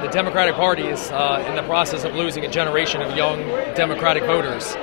the Democratic Party is uh, in the process of losing a generation of young Democratic voters.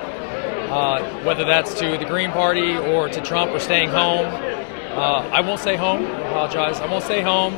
Uh, whether that's to the Green Party or to Trump or staying home. Uh, I won't stay home. I apologize. I won't stay home.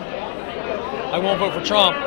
I won't vote for Trump.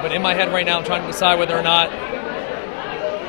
But in my head right now, I'm trying to decide whether or not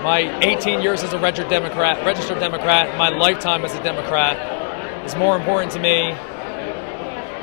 my 18 years as a registered Democrat, registered Democrat, my lifetime as a Democrat, is more important to me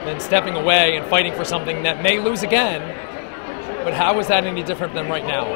than stepping away and fighting for something that may lose again. But how is that any different than right now?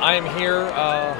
I am here uh,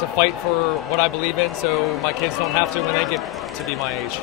to fight for what I believe in, so my kids don't have to when they get to be my age.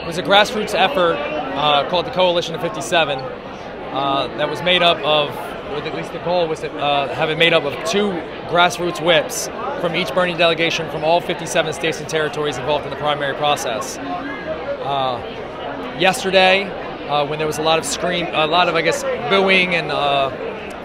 It was a grassroots effort uh, called the Coalition of 57 uh, that was made up of, or at least the goal was to uh, have it made up of two grassroots whips from each Bernie delegation from all 57 states and territories involved in the primary process. Uh, yesterday, uh, when there was a lot of scream, a lot of I guess booing, and uh,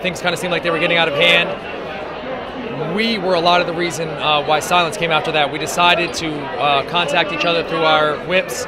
things kind of seemed like they were getting out of hand. We were a lot of the reason uh, why silence came after that. We decided to uh, contact each other through our whips,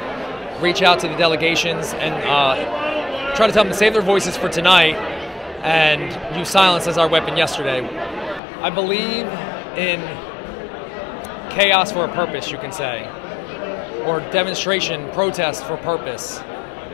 reach out to the delegations, and uh, try to tell them to save their voices for tonight and use silence as our weapon yesterday. I believe in chaos for a purpose, you can say, or demonstration, protest for purpose.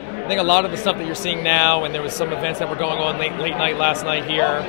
I think a lot of the stuff that you're seeing now, and there was some events that were going on late, late night last night here,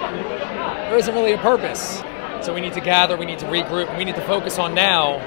there isn't really a purpose. So we need to gather, we need to regroup, we need to focus on now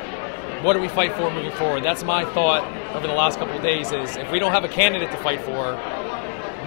what do we fight for moving forward. That's my thought over the last couple of days is if we don't have a candidate to fight for,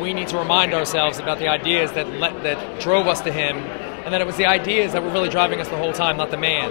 we need to remind ourselves about the ideas that, let, that drove us to him and that it was the ideas that were really driving us the whole time, not the man.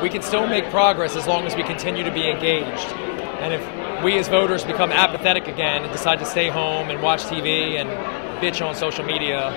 We can still make progress as long as we continue to be engaged. And if we as voters become apathetic again and decide to stay home and watch TV and bitch on social media,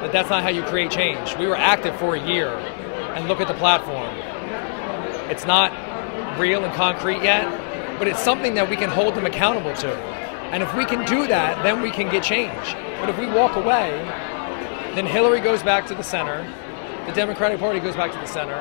that that's not how you create change. We were active for a year, and look at the platform. It's not real and concrete yet, but it's something that we can hold them accountable to. And if we can do that, then we can get change. But if we walk away, then Hillary goes back to the center, the Democratic Party goes back to the center,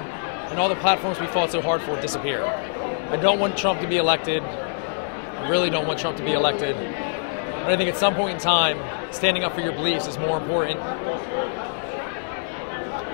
and all the platforms we fought so hard for disappear. I don't want Trump to be elected. I really don't want Trump to be elected. But I think at some point in time, standing up for your beliefs is more important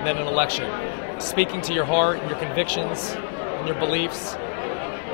than an election. Speaking to your heart and your convictions and your beliefs,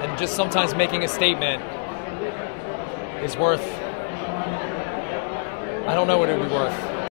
and just sometimes making a statement is worth, I don't know what it would be worth.